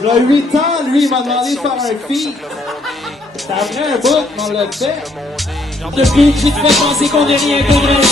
Il a 8 ans, lui, il m'a demandé de faire un feat. Ça vrai un bout, mais on l'a fait. Depuis que tu te fais penser qu'on est rien qu'un grain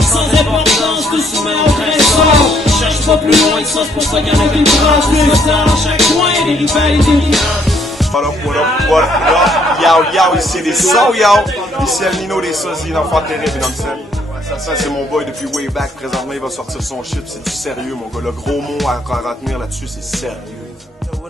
Sans importance, tout soumet au grain Cherche pas plus loin que ça, c'est pour ça qu'il y en a qui prennent plus de temps dans chaque coin des rivalités. What up, what up, what up? Yo, yo, ici les sons. Ici El Nino des Sosies, l'enfant terrible, dans le. Ça, ça c'est mon boy depuis way back. Présentement, il va sortir son shit. C'est du sérieux, mon gars. Le gros mot à retenir là-dessus, c'est sérieux.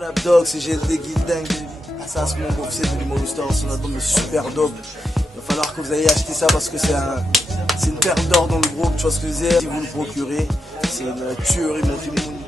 What up, dog? C'est GLD Guildang, baby. Ah, ça, c'est mon de Star. Son album est super dope. Il va falloir que vous ayez acheté ça parce que c'est un, c'est une perle d'or dans le groupe. Tu vois ce que je veux dire? Si vous le procurez, c'est une tuerie, mon monde.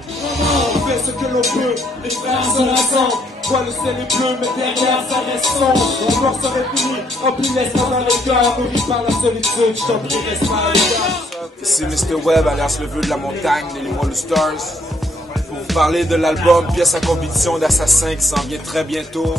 On fait ce que l'on peut, les frères se rassemblent. Vois le ciel est bleu, mais derrière ça reste sombre. La mort serait finie, remplis l'espace dans les cœurs, nourri par la solitude. Je t'en prie, reste pas à l'écart. Ici Mr. Webb, alias le vœu de la montagne, les Limon Stars. Pour parler de l'album Pièce à conviction d'Assassin qui s'en vient très bientôt.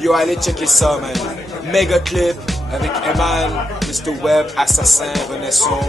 Yo, allez checker ça, man. Méga clip avec Eman, Mr. Webb, Assassin, Renaissance.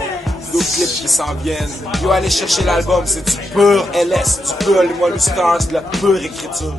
D'autres clips qui s'en viennent. Yo, allez chercher l'album, c'est du pur LS, du pur Limon Stars, de la pure écriture.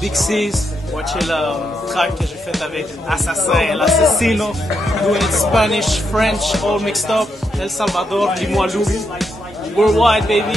Big C's, watchez le track que j'ai fait avec Assassin, El Asesino, doing Spanish, French, all mixed up, El Salvador, Limoilou, worldwide baby,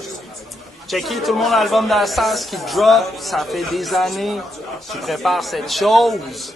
Checker tout le monde l'album d'Assas qui drop, ça fait des années qu'il prépare cette chose.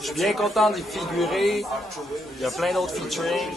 Je suis bien content d'y figurer. Il y a plein d'autres featuring.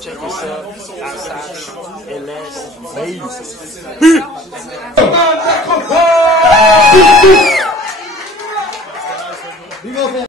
Checkez ça. Assas, LS.